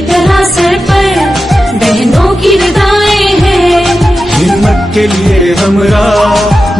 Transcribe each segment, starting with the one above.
की तरह सर पर बहनों की विदाएँ हैं। हिम्मत के लिए हमरा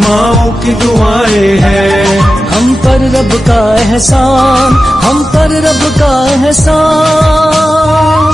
माओ की दुआएँ हैं। हम पर रब का एहसान हम पर रब का एहसान।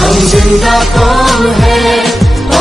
हम ज़िंदा कौम है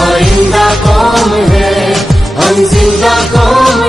आइंदा कौम है हम ज़िंदा कौम